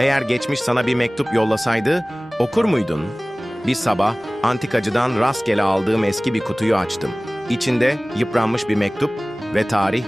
Eğer geçmiş sana bir mektup yollasaydı, okur muydun? Bir sabah antikacıdan rastgele aldığım eski bir kutuyu açtım. İçinde yıpranmış bir mektup ve tarih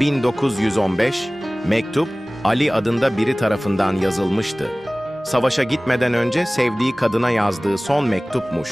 1915. Mektup Ali adında biri tarafından yazılmıştı. Savaşa gitmeden önce sevdiği kadına yazdığı son mektupmuş.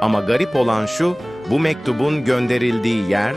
Ama garip olan şu, bu mektubun gönderildiği yer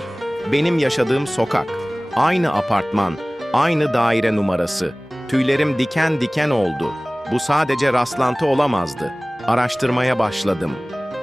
benim yaşadığım sokak. Aynı apartman, aynı daire numarası. Tüylerim diken diken oldu. Bu sadece rastlantı olamazdı. Araştırmaya başladım.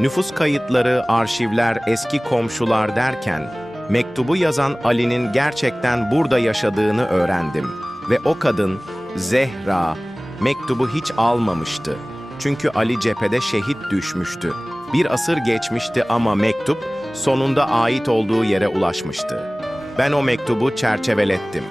Nüfus kayıtları, arşivler, eski komşular derken mektubu yazan Ali'nin gerçekten burada yaşadığını öğrendim. Ve o kadın Zehra mektubu hiç almamıştı. Çünkü Ali cephede şehit düşmüştü. Bir asır geçmişti ama mektup sonunda ait olduğu yere ulaşmıştı. Ben o mektubu çerçevelettim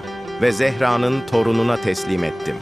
ve Zehra'nın torununa teslim ettim.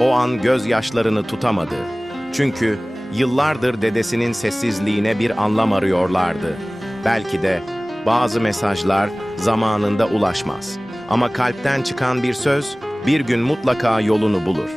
O an gözyaşlarını tutamadı. Çünkü yıllardır dedesinin sessizliğine bir anlam arıyorlardı. Belki de bazı mesajlar zamanında ulaşmaz. Ama kalpten çıkan bir söz bir gün mutlaka yolunu bulur.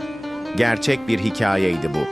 Gerçek bir hikayeydi bu.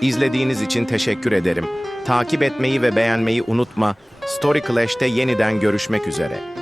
İzlediğiniz için teşekkür ederim. Takip etmeyi ve beğenmeyi unutma. Story Clash'te yeniden görüşmek üzere.